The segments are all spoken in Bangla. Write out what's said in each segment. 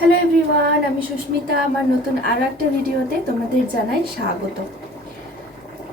হ্যালো এভরিওয়ান আমি সুস্মিতা। আমার নতুন আরও একটা ভিডিওতে তোমাদের জানাই স্বাগত।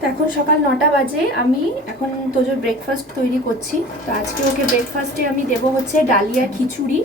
এখন সকাল নটা বাজে, আমি এখন তোজোর ব্রেকফাস্ট তৈরি করছি। তো আজকে ওকে ব্রেকফাস্টে আমি দেব হচ্ছে ডালিয়া খিচুড়ি।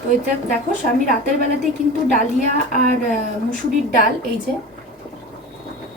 তো এটা দেখো, আমি রাতের বেলাতেই কিন্তু ডালিয়া আর মুসুরির ডাল, এই যে,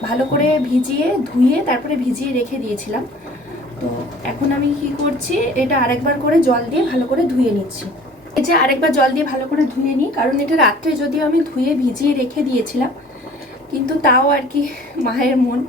ভালো করে ভিজিয়ে ধুয়ে তারপরে ভিজিয়ে রেখে দিয়েছিলাম। তো এখন আমি কি করছি, এটা আরেকবার করে জল দিয়ে ভালো করে ধুয়ে নিচ্ছি। এই যে আরেকবার জল দিয়ে ভালো করে ধুয়ে নিই, কারণ এটা রাত্রে যদিও আমি ধুয়ে ভিজিয়ে রেখে দিয়েছিলাম, কিন্তু তাও আর কি মায়ের মন।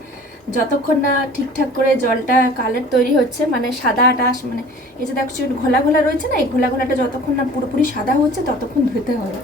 যতক্ষণ না ঠিকঠাক করে জলটা কালার তৈরি হচ্ছে মানে সাদাটা আস- মানে এই যে দেখছি, ঘোলা ঘোলা রয়েছে না, এই ঘোলা ঘোলাটা যতক্ষণ না পুরোপুরি সাদা হচ্ছে, ততক্ষণ ধুতে হবে।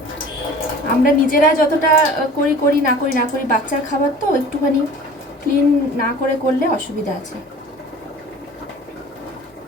আমরা নিজেরা যতটা করি করি, না করি না করি, বাচ্চার খাবার তো একটুখানি ক্লিন না করে করলে অসুবিধা আছে।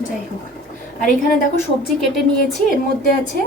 যাই হোক। আর এখানে দেখো সবজি কেটে নিয়েছি। এর মধ্যে আছে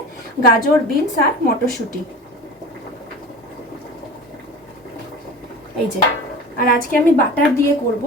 গাজর, বিনস আর মটরশুঁটি। এই যে, আর আজকে আমি বাটার দিয়ে করব।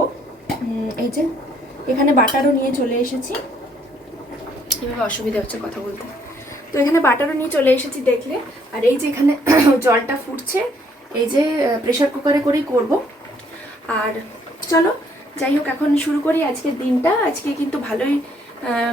এই যে, এখানে বাটারও নিয়ে চলে এসেছি। এভাবে অসুবিধা হচ্ছে কথা বলতে? তো এখানে বাটারও নিয়ে চলে এসেছি দেখলে। আর এই যে এখানে জলটা ফুটছে, এই যে প্রেশার কুকারে করেই করব। আর চলো, যাই হোক, এখন শুরু করি আজকের দিনটা। আজকে কিন্তু ভালোই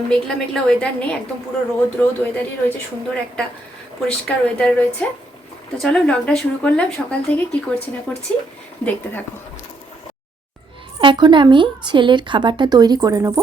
মেঘলা মেঘলা ওয়েদার নেই, একদম পুরো রোদ রোদ ওয়েদারই রয়েছে, সুন্দর একটা পরিষ্কার ওয়েদার রয়েছে। তো চলো ব্লগটা শুরু করলাম, সকাল থেকে কি করছি না করছি দেখতে থাকো। এখন আমি ছেলের খাবারটা তৈরি করে নেব।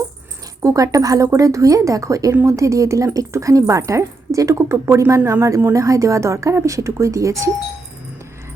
কুকারটা ভালো করে ধুয়ে দেখো, এর মধ্যে দিয়ে দিলাম একটুখানি বাটার যেটুকু পরিমাণ আমার মনে হয় দেওয়া দরকার, আমি সেটুকুই দিয়েছি।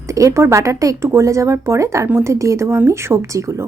তো এরপর বাটারটা একটু গলে যাওয়ার পরে তার মধ্যে দিয়ে দেবো আমি সবজিগুলো।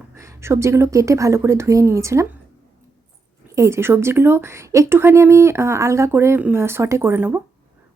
সবজিগুলো কেটে ভালো করে ধুয়ে নিয়েছিলাম। এই যে সবজিগুলো একটুখানি আমি আলগা করে সটে করে নেব।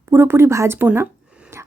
পুরোপুরি ভাজবো না।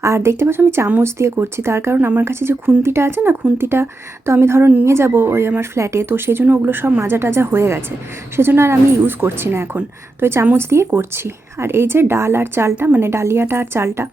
আর দেখতে পাচ্ছ আমি চামচ দিয়ে করছি। তার কারণ আমার কাছে যে খুন্তিটা আছে না, খুন্তিটা তো আমি ধরো নিয়ে যাব ওই আমার ফ্ল্যাটে তো সেই জন্য ওগুলো সব মাজা টাজা হয়ে গেছে। সেজন্য আর আমি ইউজ করছি না এখন। তো ওই চামচ দিয়ে করছি। আর এই যে ডাল আর চালটা মানে ডালিয়াটা আর চালটা,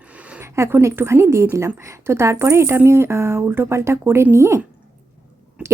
এখন একটুখানি দিয়ে দিলাম। তো তারপরে এটা আমি উল্টো পাল্টা করে নিয়ে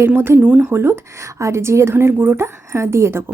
এর মধ্যে নুন, হলুদ আর জিরে ধনের গুঁড়োটা দিয়ে দেবো।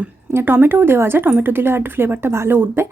টমেটোও দেওয়া যায়, টমেটো দিলে আর একটু ফ্লেভারটা ভালো উঠবে।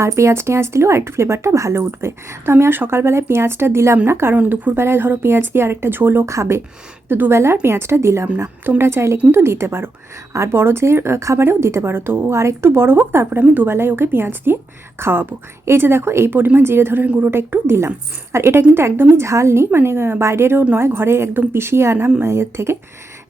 আর পেঁয়াজ টেঁয়াজ দিলেও আর একটু ফ্লেভারটা ভালো উঠবে। তো আমি আর সকালবেলায় পেঁয়াজটা দিলাম না, কারণ দুপুরবেলায় ধরো পেঁয়াজ দিয়ে আরেকটা ঝোলও খাবে। তো দুবেলা আর পেঁয়াজটা দিলাম না। তোমরা চাইলে কিন্তু দিতে পারো। আর বড়দের খাবারেও দিতে পারো। তো ও আর একটু বড় হোক, তারপর আমি দুবেলায় ওকে পেঁয়াজ দিয়ে খাওয়াবো। এই যে দেখো, এই পরিমাণ জিরে ধরনের গুঁড়োটা একটু দিলাম। আর এটা কিন্তু একদমই ঝাল নেই মানে বাইরেরও নয়, ঘরে একদম পিষিয়ে আনাম এর থেকে।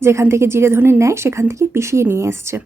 যেখান থেকে জিরে ধনের নেয়, সেখান থেকে পিষিয়ে নিয়ে এসছে।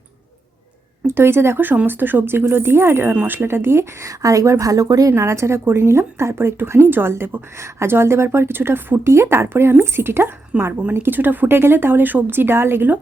তো এই যে দেখো সমস্ত সবজিগুলো দিয়ে আর মশলাটা দিয়ে আর একবার ভালো করে নাড়াচাড়া করে নিলাম, তারপর একটুখানি জল দেবো। আর জল দেওয়ার পর কিছুটা ফুটিয়ে তারপরে আমি সিটিটা মারবো। মানে কিছুটা ফুটে গেলে তাহলে সবজি, ডাল এগুলো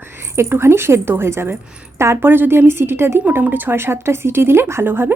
একটুখানি সেদ্ধ হয়ে যাবে। তারপরে যদি আমি সিটিটা দিই, মোটামুটি ছয় সাতটা সিটি দিলে ভালোভাবে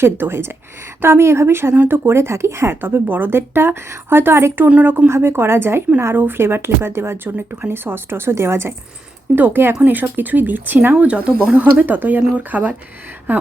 সেদ্ধ হয়ে যায়। তো আমি এভাবেই সাধারণত করে থাকি। হ্যাঁ তবে বড়দেরটা হয়তো আরেকটু অন্যরকমভাবে করা যায়। মানে আরও ফ্লেভার ফ্লেভার দেওয়ার জন্য একটুখানি সস টসও দেওয়া যায়। কিন্তু ওকে এখন এসব কিছুই দিচ্ছি না। ও যত বড় হবে ততই আমি ওর খাবার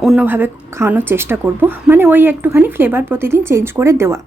অন্যভাবে খাওয়ানোর চেষ্টা করব। মানে ওই একটুখানি ফ্লেভার প্রতিদিন চেঞ্জ করে দেওয়া।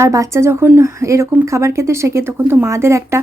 আর বাচ্চা যখন এরকম খাবার খেতে শেখে, তখন তো মাদের একটা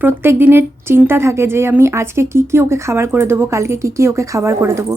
প্রত্যেক দিনের চিন্তা থাকে যে আমি আজকে কি কি ওকে খাবার করে দেবো, কালকে কি কি ওকে খাবার করে দেবো।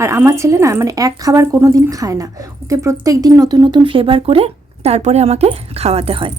আর আমার ছেলে না মানে এক খাবার কোনো দিন খায় না। ওকে প্রত্যেক দিন নতুন নতুন ফ্লেভার করে তারপরে আমাকে খাওয়াতে হয়।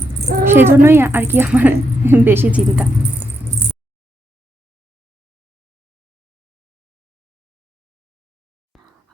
সেই জন্যই আর কি আমার বেশি চিন্তা।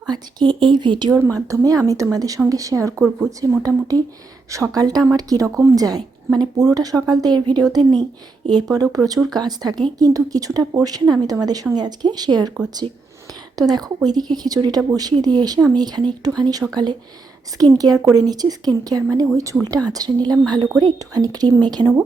আজকে এই ভিডিওর মাধ্যমে আমি তোমাদের সঙ্গে শেয়ার করব যে মোটামুটি সকালটা আমার কীরকম যায়। মানে পুরোটা সকাল তো এর ভিডিওতে নেই, এরপরেও প্রচুর কাজ থাকে, কিন্তু কিছুটা পোর্শন আমি তোমাদের সঙ্গে আজকে শেয়ার করছি। তো দেখো, ওইদিকে খিচুড়িটা বসিয়ে দিয়ে এসে আমি এখানে একটুখানি সকালে স্কিন কেয়ার করে নিচ্ছি। স্কিন কেয়ার মানে ওই চুলটা আঁচড়ে নিলাম ভালো করে, একটুখানি ক্রিম মেখে নেব,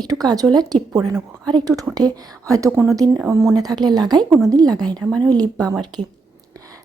একটু কাজল আর টিপ পরে নেব। আর একটু ঠোঁটে হয়তো কোনো দিন মনে থাকলে লাগাই কোনো দিন লাগাই না মানে ওই লিপ বাম আর কি।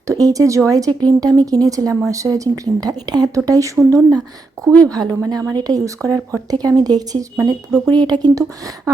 তো এই যে জয় যে ক্রিমটা আমি কিনেছিলাম ময়শ্চারাইজিং ক্রিমটা, এটা এতটাই সুন্দর না? খুবই ভালো। মানে আমার এটা ইউজ করার পর থেকে আমি দেখছি মানে পুরোপুরি এটা কিন্তু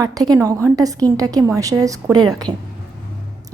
আট থেকে ন ঘণ্টা স্কিনটাকে ময়শ্চারাইজ করে রাখে।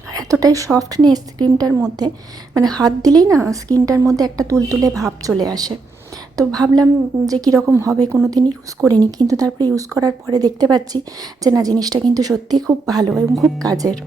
আর এতটাই সফটনেস ক্রিমটার মধ্যে মানে হাত দিলেই না স্কিনটার মধ্যে একটা তুলতুলে ভাব চলে আসে। তো ভাবলাম যে কীরকম হবে কোনো দিন ইউজ করিনি, কিন্তু তারপরে ইউজ করার পরে দেখতে পাচ্ছি যে না, জিনিসটা কিন্তু সত্যিই খুব ভালো এবং খুব কাজের।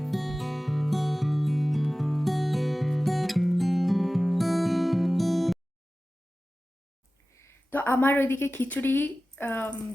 তো আমার ওইদিকে খিচুড়ি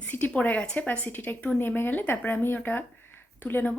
সিটি পড়ে গেছে, বা সিটিটা একটু নেমে গেলে তারপরে আমি ওটা তুলে নেব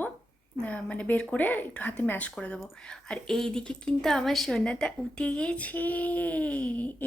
মানে বের করে একটু হাতে ম্যাশ করে দেবো। আর এই দিকে কিন্তু আমার সোনাটা উঠে গেছে।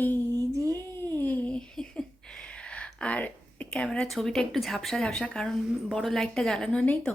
এই যে। আর ক্যামেরার ছবিটা একটু ঝাপসা ঝাপসা, কারণ বড় লাইটটা জ্বালানো নেই তো।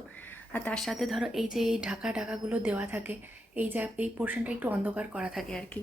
আর তার সাথে ধরো এই যে এই ঢাকা ঢাকাগুলো দেওয়া থাকে, এই যে, এই পোর্শনটা একটু অন্ধকার করা থাকে আর কি।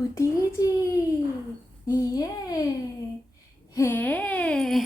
উঠেছি ইয়ে হ্যাঁ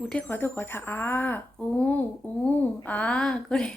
উঠে কত কথা, আ ও ও আ করে।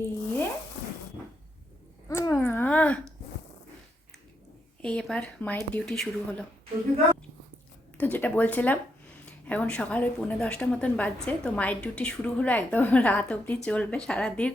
ইয়ে। এই এবার মায়ের ডিউটি শুরু হলো। তো যেটা বলছিলাম, এখন সকাল ওই পৌনে দশটা মতন বাজছে, তো মায়ের ডিউটি শুরু হলো একদম রাত অবধি চলবে সারাদিন।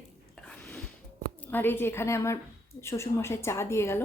আর এই যে এখানে আমার শ্বশুরমশাই চা দিয়ে গেল।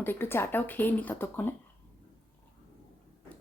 ওটা একটু চাটাও খেয়ে নি ততক্ষণে।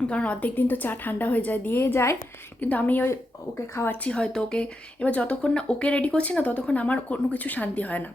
কারণ অর্ধেক দিন তো চা ঠান্ডা হয়ে যায়, দিয়ে যায়। কিন্তু আমি ওই ওকে খাওয়াচ্ছি হয়তো ওকে। এবার যতক্ষণ না ওকে রেডি করছি না, ততক্ষণ আমার কোনো কিছু শান্তি হয় না।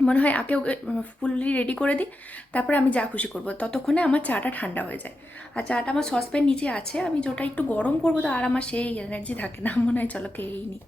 মনে হয় আগে ওকে ফুললি রেডি করে দিই, তারপরে আমি যা খুশি করব। ততক্ষণে আমার চাটা ঠান্ডা হয়ে যায়। আর চাটা আমার সসপ্যান নিচে আছে, আমি যেটা একটু গরম করব, তো আর আমার সেই এনার্জি থাকে না। মনে হয় চলো খেয়েই নি।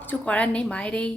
কিছু করার নেই, মায়ের এই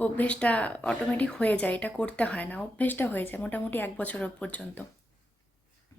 অভ্যেসটা অটোমেটিক হয়ে যায় এটা করতে হয় না। অভ্যেসটা হয়ে যায় মোটামুটি এক বছর পর্যন্ত।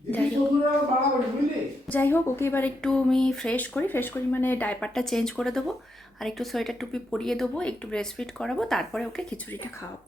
যাই হোক। যাই হোক ওকে এবার একটু আমি ফ্রেশ করি ফ্রেশ করি মানে ডাইপারটা চেঞ্জ করে দেবো আর একটু সোয়েটার টুপি পরিয়ে দেবো একটু ব্রেস্ট ফিট করাবো তারপরে ওকে খিচুড়িটা খাওয়াবো।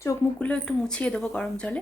চোখ মুখগুলো একটু মুছিয়ে দেবো গরম জলে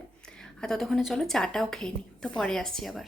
আর ততক্ষণে চলো চাটাও খেয়ে নিই। তো পরে আসছি আবার।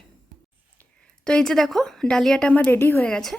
তো এই যে দেখো ডালিয়াটা আমার রেডি হয়ে গেছে।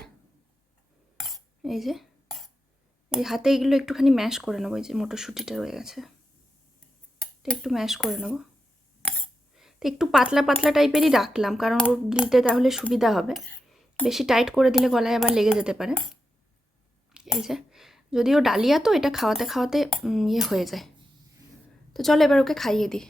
এই যে। এই হাতে এগুলো একটুখানি ম্যাশ করে নেব, এই যে মটরশুঁটিটা রয়ে গেছে। তো একটু ম্যাশ করে নেব। তো একটু পাতলা পাতলা টাইপেরই রাখলাম, কারণ ওর গিলতে তাহলে সুবিধা হবে। বেশি টাইট করে দিলে গলায় আবার লেগে যেতে পারে। এই যে, যদিও ডালিয়া তো, এটা খাওয়াতে খাওয়াতে ইয়ে হয়ে যায়। তো চলো এবার ওকে খাইয়ে দিই।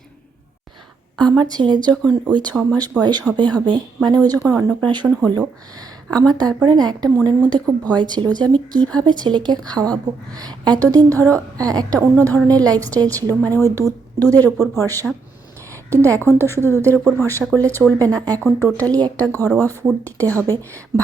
আমার ছেলের যখন ওই ছ মাস বয়স হবে হবে মানে ওই যখন অন্নপ্রাশন হলো আমার তারপরে না একটা মনের মধ্যে খুব ভয় ছিল যে আমি কীভাবে ছেলেকে খাওয়াবো। এতদিন ধরো একটা অন্য ধরনের লাইফস্টাইল ছিল মানে ওই দুধ, দুধের ওপর ভরসা। কিন্তু এখন তো শুধু দুধের উপর ভরসা করলে চলবে না, এখন টোটালি একটা ঘরোয়া ফুড দিতে হবে,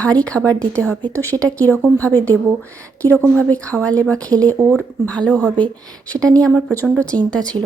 ভারী খাবার দিতে হবে, তো সেটা কীরকমভাবে দেব কীরকমভাবে খাওয়ালে বা খেলে ওর ভালো হবে, সেটা নিয়ে আমার প্রচণ্ড চিন্তা ছিল।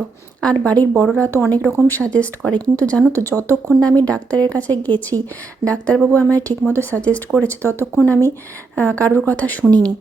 আর বাড়ির বড়রা তো অনেক রকম সাজেস্ট করে, কিন্তু জানো তো যতক্ষণ না আমি ডাক্তারের কাছে গেছি, ডাক্তারবাবু আমায় ঠিকমতো সাজেস্ট করেছে, ততক্ষণ আমি কারোর কথা শুনিনি।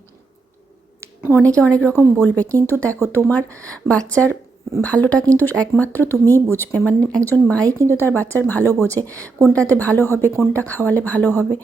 অনেকে অনেক রকম বলবে, কিন্তু দেখো তোমার বাচ্চার ভালোটা কিন্তু একমাত্র তুমিই বুঝবে। মানে একজন মাই কিন্তু তার বাচ্চার ভালো বোঝে, কোনটাতে ভালো হবে, কোনটা খাওয়ালে ভালো হবে,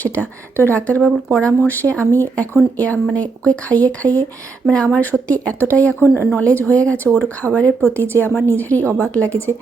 সেটা। তো ডাক্তারবাবুর পরামর্শে আমি এখন মানে ওকে খাইয়ে খাইয়ে মানে আমার সত্যি এতটাই এখন নলেজ হয়ে গেছে ওর খাবারের প্রতি যে আমার নিজেরই অবাক লাগে যে,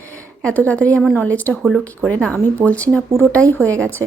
এত তাড়াতাড়ি আমার নলেজটা হলো কি করে? না, আমি বলছি না, পুরোটাই হয়ে গেছে।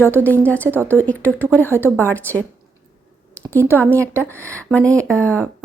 যত দিন যাচ্ছে তত একটু একটু করে হয়তো বাড়ছে। কিন্তু আমি একটা মানে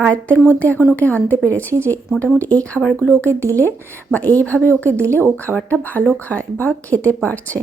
আয়ত্তের মধ্যে এখন ওকে আনতে পেরেছি যে মোটামুটি এই খাবারগুলো ওকে দিলে বা এইভাবে ওকে দিলে ও খাবারটা ভালো খায় বা খেতে পারছে।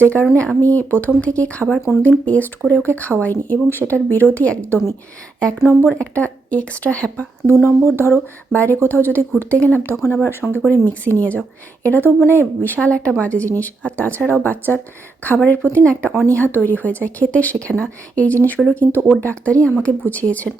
যে কারণে আমি প্রথম থেকে খাবার কোনোদিন পেস্ট করে ওকে খাওয়াইনি এবং সেটার বিরোধী একদমই। এক নম্বর একটা এক্সট্রা হ্যাপা। দু নম্বর ধরো, বাইরে কোথাও যদি ঘুরতে গেলাম, তখন আবার সঙ্গে করে মিক্সি নিয়ে যাও। এটা তো মানে বিশাল একটা বাজে জিনিস। আর তাছাড়াও বাচ্চার খাবারের প্রতি না একটা অনীহা তৈরি হয়ে যায়, খেতে শেখে না। এই জিনিসগুলো কিন্তু ওর ডাক্তারই আমাকে বুঝিয়েছেন।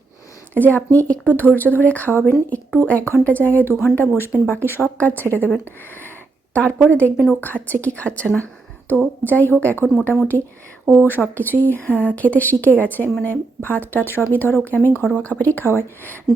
যে আপনি একটু ধৈর্য ধরে খাওয়াবেন, একটু এক ঘণ্টা জায়গায় দু ঘণ্টা বসবেন, বাকি সব কাজ ছেড়ে দেবেন। তারপরে দেখবেন ও খাচ্ছে কি খাচ্ছে না। তো যাই হোক, এখন মোটামুটি ও সব কিছুই খেতে শিখে গেছে। মানে ভাত টাত সবই ধরো ওকে আমি ঘরোয়া খাবারই খাওয়াই।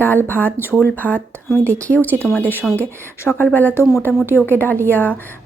ডাল, ভাত, ঝোল, ভাত আমি দেখিয়েওছি তোমাদের সঙ্গে। সকালবেলাতেও মোটামুটি ওকে ডালিয়া,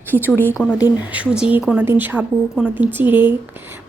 খিচুড়ি কোনো দিন সুজি কোনো দিন সাবু কোনো দিন চিড়ে,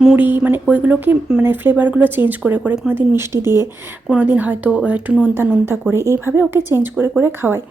মুড়ি মানে ওইগুলোকে মানে ফ্লেভারগুলো চেঞ্জ করে করে কোনো দিন মিষ্টি দিয়ে কোনো দিন হয়তো একটু নোনতা নোনতা করে, এইভাবে ওকে চেঞ্জ করে করে খাওয়াই।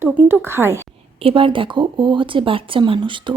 তো কিন্তু খায়। এবার দেখো, ও হচ্ছে বাচ্চা মানুষ তো।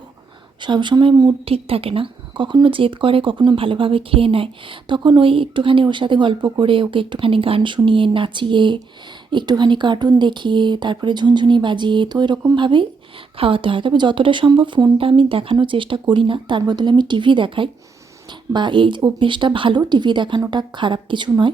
সবসময় মুড ঠিক থাকে না। কখনো জেদ করে, কখনো ভালোভাবে খেয়ে নেয়। তখন ওই একটুখানি ওর সাথে গল্প করে, ওকে একটুখানি গান শুনিয়ে, নাচিয়ে, একটুখানি কার্টুন দেখিয়ে, তারপরে ঝুনঝুনি বাজিয়ে, তো এরকমভাবেই খাওয়াতে হয়। তবে যতটা সম্ভব ফোনটা আমি দেখানোর চেষ্টা করি না, তার বদলে আমি টিভি দেখাই। বা এই অভ্যেসটা ভালো টিভি দেখানোটা খারাপ কিছু নয়।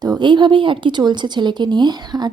তো এইভাবেই আর কি চলছে ছেলেকে নিয়ে। আর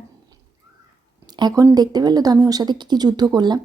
এখন দেখতে পেলে তো আমি ওর সাথে কী কী যুদ্ধ করলাম।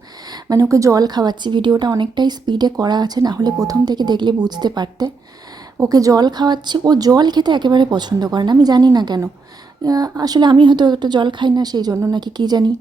মানে ওকে জল খাওয়াচ্ছি, ভিডিওটা অনেকটাই স্পিডে করা আছে, না হলে প্রথম থেকে দেখলে বুঝতে পারতে। ওকে জল খাওয়াচ্ছি, ও জল খেতে একেবারে পছন্দ করে না, আমি জানি না কেন। আসলে আমি হয়তো একটা জল খাই না, সেই জন্য নাকি কী জানি।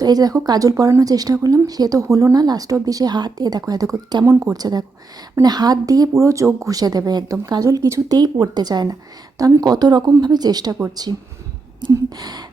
তো এই যে দেখো, কাজল পরানোর চেষ্টা করলাম, সে তো হলো না লাস্ট অব্দি সে হাত, এ দেখো এ দেখো, কেমন করছে দেখো। মানে হাত দিয়ে পুরো চোখ ঘুষে দেবে একদম, কাজল কিছুতেই পড়তে চায় না। তো আমি কত রকমভাবে চেষ্টা করছি।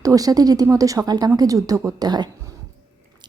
তো ওর সাথে রীতিমতো সকালটা আমাকে যুদ্ধ করতে হয়।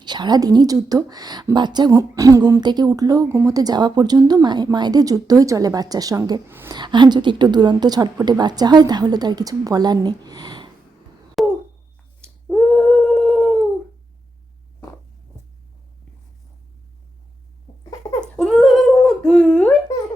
সারাদিনই যুদ্ধ। বাচ্চা ঘুম ঘুম থেকে উঠল, ঘুমোতে যাওয়া পর্যন্ত মায়ে, মায়েদের যুদ্ধই চলে বাচ্চার সঙ্গে। আর যদি একটু দুরন্ত ছটপটে বাচ্চা হয়, তাহলে তার কিছু বলার নেই।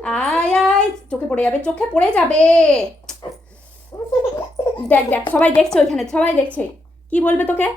আয় আয়, চোখে পড়ে যাবে, চোখে পড়ে যাবে। দেখ দেখ, সবাই দেখছে ওইখানে, সবাই দেখছে। কি বলবে তোকে?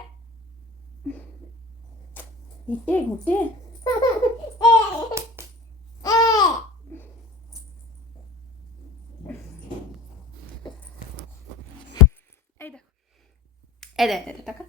ঘুটে ঘুটে এই দেখো, এই দেখ, টাকা।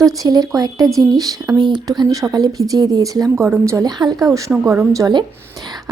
তো ছেলের কয়েকটা জিনিস আমি একটুখানি সকালে ভিজিয়ে দিয়েছিলাম গরম জলে, হালকা উষ্ণ গরম জলে।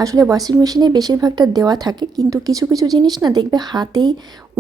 আসলে ওয়াশিং মেশিনে বেশিরভাগটা দেওয়া থাকে, কিন্তু কিছু কিছু জিনিস না দেখবে হাতেই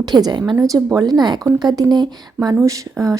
উঠে যায়। মানে যে বলে না, এখনকার দিনে মানুষ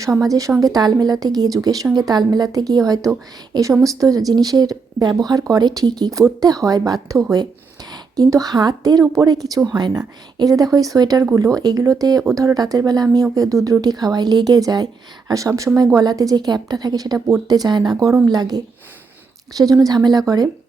সমাজের সঙ্গে তাল মেলাতে গিয়ে, যুগের সঙ্গে তাল মেলাতে গিয়ে হয়তো এই সমস্ত জিনিসের ব্যবহার করে ঠিকই, করতে হয়, বাধ্য হয়ে। কিন্তু হাতের উপরে কিছু হয় না। এই যে দেখো এই সোয়েটারগুলো, এগুলোতে ও ধরো রাতের বেলা আমি ওকে দুধ রুটি খাওয়াই, লেগে যায়। আর সব সময় গলাতে যে ক্যাপটা থাকে সেটা পরতে চায় না, গরম লাগে। সেজন্য ঝামেলা করে।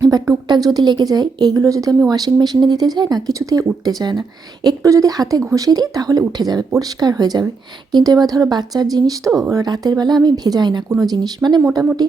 এবার টুকটাক যদি লেগে যায়, এইগুলো যদি আমি ওয়াশিং মেশিনে দিতে যাই না, কিছুতেই উঠতে চায় না। একটু যদি হাতে ঘষে দিই, তাহলে উঠে যাবে, পরিষ্কার হয়ে যাবে। কিন্তু এবার ধরো বাচ্চার জিনিস তো রাতের বেলা আমি ভেজাই না কোনো জিনিস। মানে মোটামুটি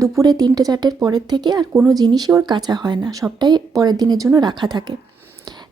দুপুরে তিনটে চারটের পরের থেকে আর কোনো জিনিসই ওর কাঁচা হয় না। সবটাই পরের দিনের জন্য রাখা থাকে।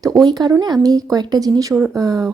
তো ওই কারণে আমি কয়েকটা জিনিস ওর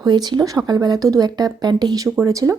হয়েছিল। সকালবেলা তো দু একটা প্যান্টে হিসু করেছিল।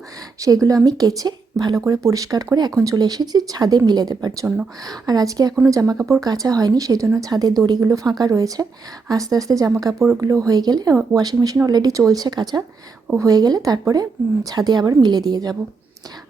সেগুলো আমি কেচে ভালো করে পরিষ্কার করে এখন চলে এসেছি ছাদে মিলে দেবার জন্য। আর আজকে এখনও জামা কাপড় কাচা হয়নি সেই জন্য ছাদের দড়িগুলো ফাঁকা রয়েছে। আস্তে আস্তে জামা কাপড়গুলো হয়ে গেলে ওয়াশিং মেশিন অলরেডি চলছে কাঁচা, ও হয়ে গেলে তারপরে ছাদে আবার মিলে দিয়ে যাব।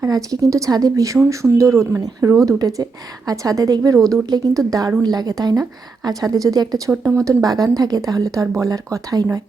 আর আজকে কিন্তু ছাদে ভীষণ সুন্দর রোদ মানে রোদ উঠেছে। আর ছাদে দেখবে রোদ উঠলে কিন্তু দারুণ লাগে, তাই না? আর ছাদে যদি একটা ছোট্ট মতন বাগান থাকে, তাহলে তো আর বলার কথাই নয়।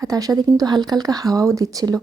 আর তার সাথে কিন্তু হালকা হালকা হাওয়াও দিচ্ছিল।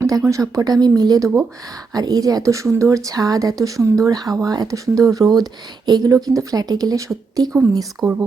তো এখন সবকটা আমি মিলে দেবো। আর এই যে এত সুন্দর ছাদ, এত সুন্দর হাওয়া, এত সুন্দর রোদ, এইগুলো কিন্তু ফ্ল্যাটে গেলে সত্যিই খুব মিস করব।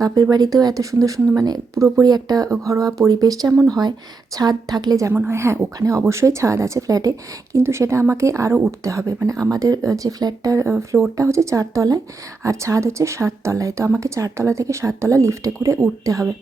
বাপের বাড়িতেও এত সুন্দর সুন্দর মানে পুরোপুরি একটা ঘরোয়া পরিবেশ যেমন হয়, ছাদ থাকলে যেমন হয় হ্যাঁ ওখানে অবশ্যই ছাদ আছে ফ্ল্যাটে কিন্তু সেটা আমাকে আরও উঠতে হবে। মানে আমাদের যে ফ্ল্যাটটার ফ্লোরটা হচ্ছে চারতলায়, আর ছাদ হচ্ছে সাততলায়, তো আমাকে চারতলা থেকে সাততলা লিফটে করে উঠতে হবে।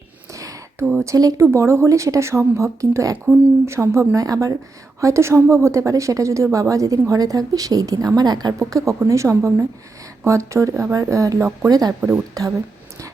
তো ছেলে একটু বড় হলে সেটা সম্ভব, কিন্তু এখন সম্ভব নয়। আবার হয়তো সম্ভব হতে পারে, সেটা যদি ওর বাবা যেদিন ঘরে থাকবে সেই দিন। আমার একার পক্ষে কখনোই সম্ভব নয়। ঘরটোর আবার লক করে তারপরে উঠতে হবে।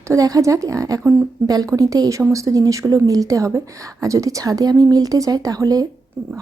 তো দেখা যাক এখন ব্যালকনিতে এই সমস্ত জিনিসগুলো মিলতে হবে। আর যদি ছাদে আমি মিলতে যাই, তাহলে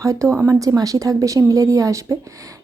হয়তো আমার যে মাসি থাকবে সে মিলে দিয়ে আসবে।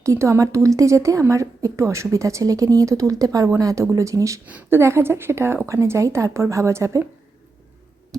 কিন্তু আমার তুলতে যেতে আমার একটু অসুবিধা। ছেলেকে নিয়ে তো তুলতে পারব না এতগুলো জিনিস। তো দেখা যাক, সেটা ওখানে যাই, তারপর ভাবা যাবে।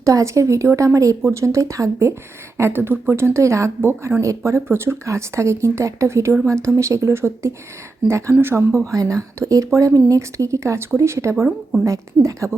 তো আজকের ভিডিওটা আমার এই পর্যন্তই থাকবে। এত দূর পর্যন্তই রাখব, কারণ এরপরে প্রচুর কাজ থাকে, কিন্তু একটা ভিডিওর মাধ্যমে সেগুলো সত্যি দেখানো সম্ভব হয় না। তো এরপরে আমি নেক্সট কী কী কাজ করি, সেটা বরং অন্য একদিন দেখাবো।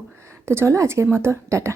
তো চলো আজকের মতো, টাটা।